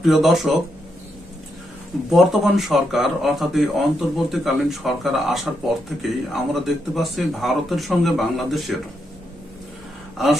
প্রিয় দর্শক, বর্তমান সরকার, অর্থাৎ এই অন্তর্বর্তীকালীন সরকার আসার পর থেকেই আমরা দেখতে পাচ্ছি ভারতের সঙ্গে বাংলাদেশের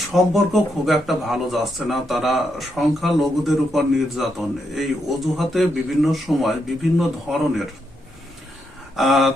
সম্পর্ক খুব একটা ভালো যাচ্ছে না। তারা সংখ্যালঘুদের উপর নির্যাতন, এই অজুহাতে বিভিন্ন সময় বিভিন্ন ধরনের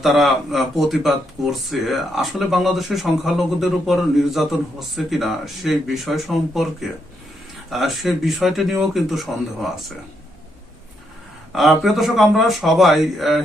তারা প্রতিবাদ করছে। আসলে বাংলাদেশের সংখ্যালঘুদের উপর নির্যাতন হচ্ছে কিনা সেই বিষয় সম্পর্কে সেই বিষয়টি নিয়েও কিন্তু সন্দেহ আছে। প্রিয় দর্শক, আমরা সবাই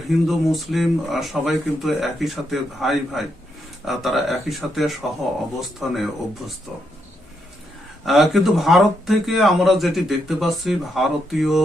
হিন্দু, মুসলিম সবাই কিন্তু একই সাথে ভাই ভাই তারা একই সাথে সহ অবস্থানে অভ্যস্ত। কিন্তু ভারত থেকে আমরা যেটি দেখতে পাচ্ছি, ভারতীয়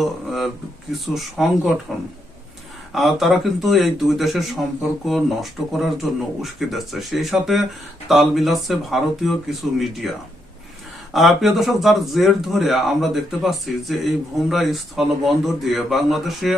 কিছু সংগঠন তারা কিন্তু এই দুই দেশের সম্পর্ক নষ্ট করার জন্য উস্কে দিচ্ছে। সেই সাথে তাল মিলাচ্ছে ভারতীয় কিছু মিডিয়া। প্রিয় দর্শক, যার জের ধরে আমরা দেখতে পাচ্ছি যে এই ভোমরা স্থল বন্দর দিয়ে বাংলাদেশে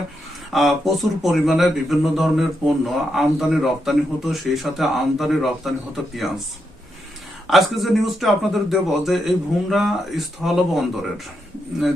প্রচুর পরিমাণে বিভিন্ন ধরনের পণ্য আমদানি, রপ্তানি হতো, সেই সাথে আমদানি, রপ্তানি হতো পেঁয়াজ। আজকে যে নিউজটা আপনাদের দেব যে এই ভুমরা স্থল বন্দরের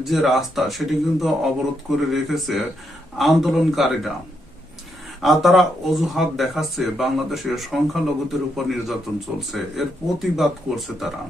যে রাস্তা, সেটি কিন্তু অবরোধ করে রেখেছে আন্দোলনকারীরা। আর তারা অজুহাত দেখাচ্ছে বাংলাদেশের সংখ্যালঘুদের উপর নির্যাতন চলছে, এর প্রতিবাদ করছে তারা।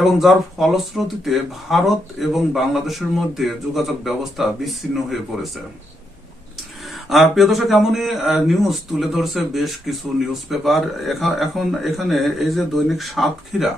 এবং যার ফলশ্রুতিতে ভারত এবং বাংলাদেশের মধ্যে যোগাযোগ ব্যবস্থা বিচ্ছিন্ন হয়ে পড়েছে। প্রিয় দর্শক, এমনই নিউজ তুলে ধরছে বেশ কিছু নিউজ পেপার এখন এখানে এই যে দৈনিক সাতক্ষীরা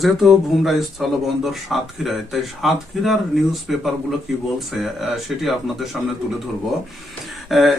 যেহেতু ভুমরা স্থল বন্দর সাতক্ষীরায়, তাই সাতক্ষীরার নিউজ পেপারগুলো কি বলছে সেটি আপনাদের সামনে তুলে ধরবো।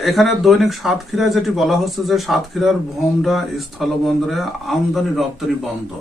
এখানে দৈনিক সাতক্ষীরায় যেটি বলা হচ্ছে যে সাতক্ষীরার ভুমরা স্থল বন্দরে আমদানি রপ্তানি বন্ধ।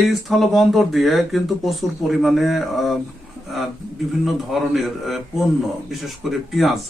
এই স্থলবন্দর দিয়ে কিন্তু প্রচুর পরিমাণে বিভিন্ন ধরনের পণ্য, বিশেষ করে পেঁয়াজ।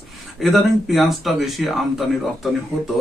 ইদানিং পেঁয়াজটা বেশি আমদানি, রপ্তানি হতো।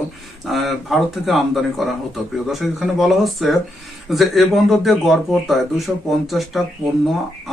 ভারত থেকে আমদানি করা হতো। প্রিয় দর্শক, এখানে বলা হচ্ছে যে এ বন্দর দিয়ে গড়পড়তায় দুশো পঞ্চাশটা পণ্য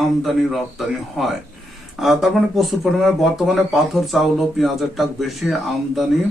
আমদানি, রপ্তানি হয়। তার মানে প্রচুর পরিমাণে বর্তমানে পাথর, চাউল ও পেঁয়াজের টাক বেশি আমদানি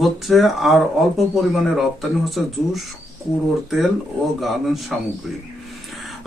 হচ্ছে, আর অল্প পরিমাণে রপ্তানি হচ্ছে জুস কুড়োর তেল ও গার্মেন্টস সামগ্রী।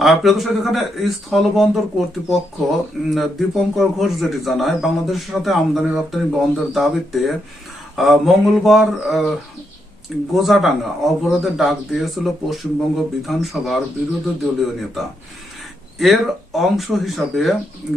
আর প্রিয় দর্শক, এখানে স্থলবন্দর কর্তৃপক্ষ দীপঙ্কর ঘোষ যেটি জানায়, বাংলাদেশের সাথে আমদানি রপ্তানি বন্ধের দাবিতে মঙ্গলবার গোজাডাঙ্গা অবরোধের ডাক দিয়েছিল পশ্চিমবঙ্গ বিধানসভার বিরোধী দলীয় নেতা। এর অংশ হিসাবে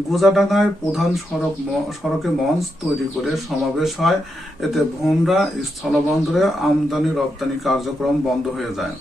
গোজাডাঙ্গায় প্রধান সড়ক সড়কে মঞ্চ তৈরি করে সমাবেশ হয়। এতে ভোমরা, স্থলবন্দরে আমদানি রপ্তানি কার্যক্রম বন্ধ হয়ে যায়।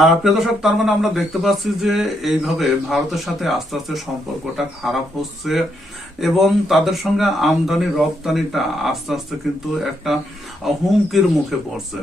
আর প্রিয় দর্শক, তার মানে আমরা দেখতে পাচ্ছি যে এইভাবে ভারতের সাথে আস্তে আস্তে সম্পর্কটা খারাপ হচ্ছে এবং তাদের সঙ্গে আমদানি রপ্তানিটা আস্তে আস্তে কিন্তু একটা হুমকির মুখে পড়ছে।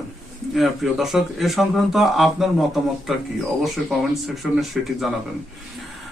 প্রিয় দর্শক, এ সংক্রান্ত আপনার মতামতটা কি? অবশ্যই কমেন্ট সেকশনে সেটি জানাবেন।